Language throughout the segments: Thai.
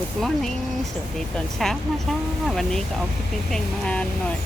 Good morning สวัสดีตอนเช้านะคะวันนี้ก็เอาคลิปเต้งมาหน่อย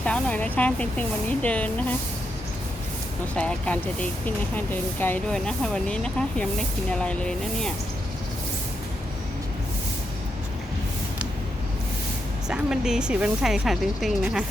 เช้าหน่อยนะคะเต้งๆวันนี้เดินนะคะสงสัยอาการจะดีขึ้นนะคะ เดินไกลด้วยนะคะ วันนี้นะคะยังไม่ได้กินอะไรเลยนะเนี่ยสร้ามบันดีสีบันไข่ค่ะเต้งๆนะคะ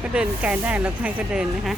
ก็เดินไกลได้แล้วใครก็เดินนะคะ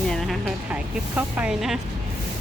เนี่ยนะคะเราถ่ายคลิปเข้าไปนะคะ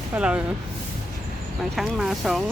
เพราะเราบางครั้งมาสอง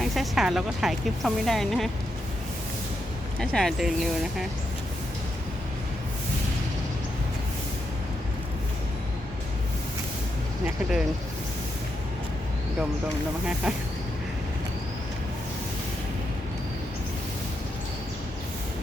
ครั้งช้าๆเราก็ถ่ายคลิปเขาไม่ได้นะฮะช้าๆเดินเร็วนะคะเนี่ยเขาเดิน ดมดมดมฮะ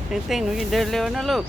เต้งๆหนูอย่าเดินเร็วนะลูก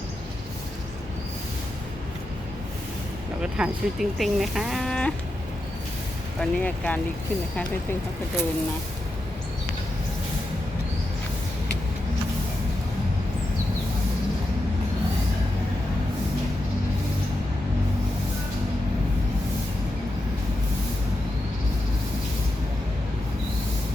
เราก็ถ่ายชุดจริงๆนะคะ ตอนนี้อาการดีขึ้นนะคะเต้นๆเขาก็เดินนะ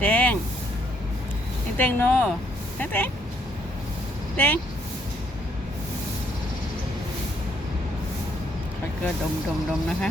เต้งเต้งโนเต้งเต้งเต้งไปเกิดดมดมดมนะคะ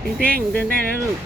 เต้งเดินได้แล้วลูก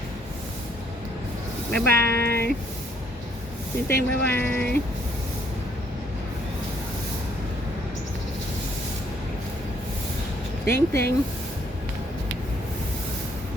บ๊ายบายเต้งบ๊ายบาย ต้งต้ง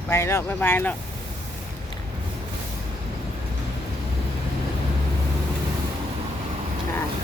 ไปแล้วบ๊ายบายแล้ว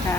ค่ะ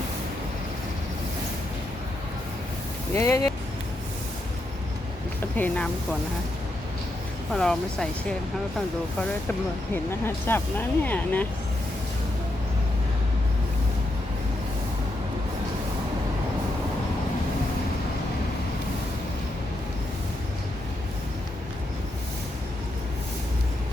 เยวเดี๋ยวเดี๋ยวก็เทน้ำก่อนนะคะเพราะเราไม่ใส่เชือกเขาก็ต้องดูเขาด้วยตำรวจเห็นนะคะจับนะเนี่ยนะ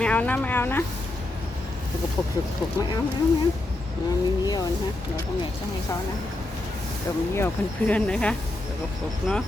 ไม่เอานะ ไม่เอานะสกปกสกปรกไม่เอาไม่เอาไม่เอาเรามีเยี่ยวนะคะเราต้องแหนกให้เขานะดมเยี่ยวเพื่อนๆนะคะสกปกเนาะ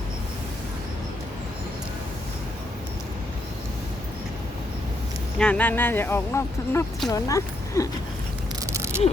งานนั่นน่าจะออกนอกนอกถนนนะ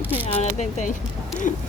ไม่เอานะเต้ง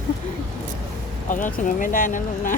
ๆออกนอกถนนไม่ได้นะลูกนะ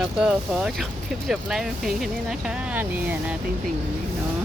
แล้วก็ขอจบคลิปจบไลฟ์เพียงแค่นี้นะคะนี่นะติ่งติ่งๆนี่เนาะ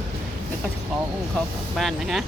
แล้วก็ขออุ้มเขากลับบ้านนะคะ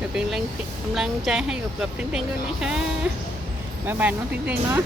จะเป็นแรงกำลังใจให้กับกับติ่งติ่งๆด้วยนะคะบายบายน้องติ่งติ่งๆเนาะ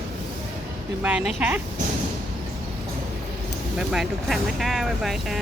บายบายนะคะบายบายทุกท่านนะคะบายบายค่ะ